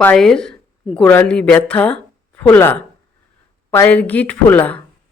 পায়ের গোড়ালি ব্যথা ফোলা, পায়ের গিট ফোলা,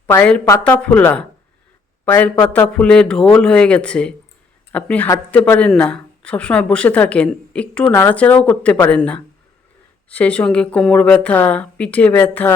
পায়ের পাতা ফোলা, পায়ের পাতা ফুলে ঢোল হয়ে গেছে। আপনি হাঁটতে পারেন না, সবসময় বসে থাকেন, একটু নাড়াচাড়াও করতে পারেন না। সেই সঙ্গে কোমর ব্যথা, পিঠে ব্যথা,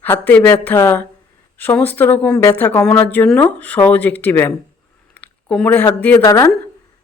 হাতে ব্যথা, সমস্ত রকম ব্যথা কমানোর জন্য সহজ একটি ব্যায়াম। কোমরে হাত দিয়ে দাঁড়ান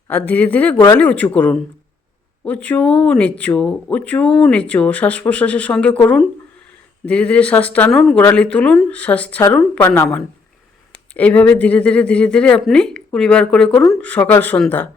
আর ধীরে ধীরে গোড়ালি উঁচু করুন। উঁচু নিচু উঁচু নিচু। শ্বাস প্রশ্বাসের সঙ্গে করুন। ধীরে ধীরে শ্বাস টানুন, গোড়ালি তুলুন, শ্বাস ছাড়ুন, পা নামান। এইভাবে ধীরে ধীরে ধীরে ধীরে আপনি কুড়িবার করে করুন সকাল সন্ধ্যা।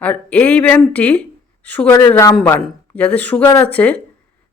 আর এই ব্যায়ামটি সুগারের রামবান যাদের সুগার আছে,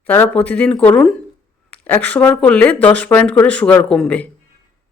তারা প্রতিদিন করুন। একশো বার করলে দশ পয়েন্ট করে সুগার কমবে।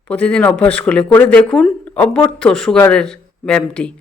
প্রতিদিন অভ্যাস করলে, করে দেখুন অব্যর্থ সুগারের ব্যায়ামটি।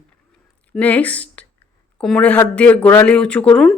নেক্সট। কোমরে হাত দিয়ে গোড়ালি উঁচু করুন,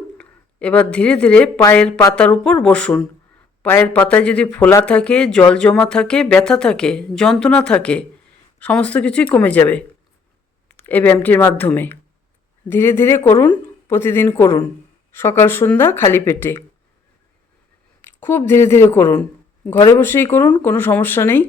এবার ধীরে ধীরে পায়ের পাতার উপর বসুন। পায়ের পাতায় যদি ফোলা থাকে, জল জমা থাকে, ব্যথা থাকে, যন্ত্রণা থাকে, সমস্ত কিছুই কমে যাবে এই ব্যায়ামটির মাধ্যমে। ধীরে ধীরে করুন, প্রতিদিন করুন, সকাল, সন্ধ্যা, খালি পেটে। খুব ধীরে ধীরে করুন, ঘরে বসেই করুন, কোনো সমস্যা নেই।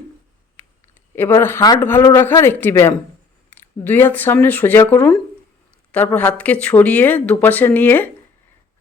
এবার হার্ট ভালো রাখার একটি ব্যায়াম। দুই হাত সামনে সোজা করুন তারপর হাতকে ছড়িয়ে দুপাশে নিয়ে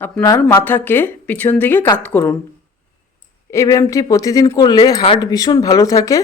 আপনার মাথাকে পিছন দিকে কাত করুন। এই ব্যায়ামটি প্রতিদিন করলে হার্ট ভীষণ ভালো থাকে।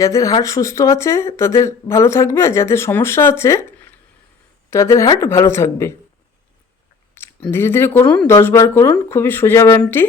যাদের হার্ট সুস্থ আছে তাদের ভালো থাকবে আর যাদের সমস্যা আছে তাদের হার্ট ভালো থাকবে। ধীরে ধীরে করুন, দশ বার করুন, খুবই সোজা ব্যায়ামটি।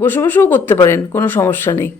বসে বসেও করতে পারেন, কোনো সমস্যা নেই।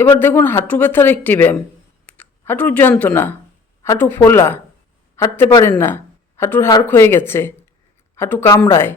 এবার দেখুন হাঁটু ব্যথার একটি ব্যায়াম। হাঁটুর যন্ত্রণা, হাঁটু ফোলা হাঁটতে পারেন না। হাঁটুর হাড় ক্ষয়ে গেছে। হাঁটু কামড়ায়।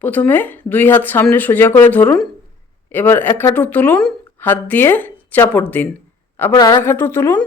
প্রথমে দুই হাত সামনে সোজা করে ধরুন, এবার এক হাঁটু তুলুন, হাত দিয়ে চাপড় দিন। আবার আর এক হাঁটু তুলুন,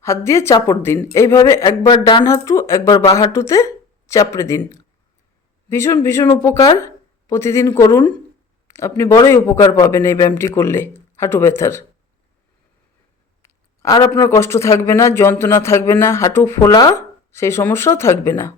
হাত দিয়ে চাপড় দিন। এইভাবে একবার ডান হাঁটু, একবার বা হাঁটুতে চাপড়ে দিন। ভীষণ ভীষণ উপকার প্রতিদিন করুন। আপনি বড়ই উপকার পাবেন এই ব্যায়ামটি করলে, হাঁটু ব্যথার। আর আপনার কষ্ট থাকবে না, যন্ত্রণা থাকবে না, হাঁটু ফোলা, সেই সমস্যাও থাকবে না।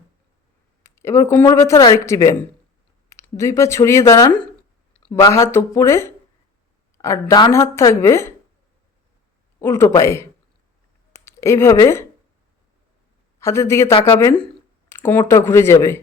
এবার কোমর ব্যথার আরেকটি ব্যায়াম। দুই পা ছড়িয়ে দাঁড়ান, বা হাত উপরে আর ডান হাত থাকবে উল্টো পায়ে। এইভাবে হাতের দিকে তাকাবেন, কোমরটা ঘুরে যাবে।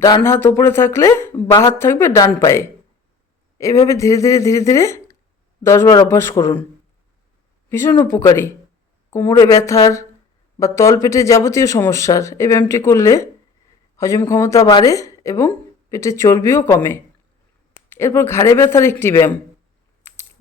ডান হাত ওপরে থাকলে বা হাত থাকবে ডান পায়ে। এইভাবে ধীরে ধীরে ধীরে ধীরে দশবার অভ্যাস করুন। ভীষণ উপকারী। কোমরে ব্যথার বা তলপেটে যাবতীয় সমস্যার এই ব্যায়ামটি করলে হজম ক্ষমতা বাড়ে এবং পেটের চর্বিও কমে। এরপর ঘাড়ে ব্যথার একটি ব্যায়াম।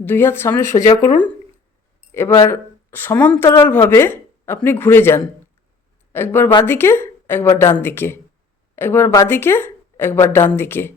দুই হাত সামনে সোজা করুন। এবার সমান্তরালভাবে আপনি ঘুরে যান। একবার বাদিকে, একবার ডান দিকে। একবার বাদিকে, একবার ডান দিকে।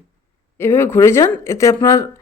এভাবে ঘুরে যান, এতে আপনার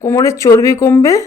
কোমরের চর্বি কমবে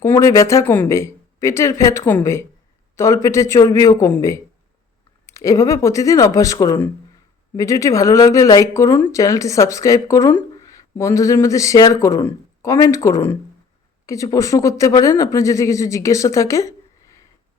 কোমরে ব্যথা কমবে। পেটের ফ্যাট কমবে তলপেটের চর্বিও কমবে। এভাবে প্রতিদিন অভ্যাস করুন। ভিডিওটি ভালো লাগলে লাইক করুন, চ্যানেলটি সাবস্ক্রাইব করুন, বন্ধুদের মধ্যে শেয়ার করুন, কমেন্ট করুন। কিছু প্রশ্ন করতে পারেন, আপনার যদি কিছু জিজ্ঞাসা থাকে,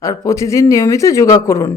আর প্রতিদিন নিয়মিত যোগা করুন।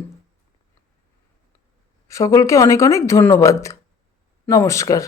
সকলকে অনেক অনেক ধন্যবাদ। নমস্কার।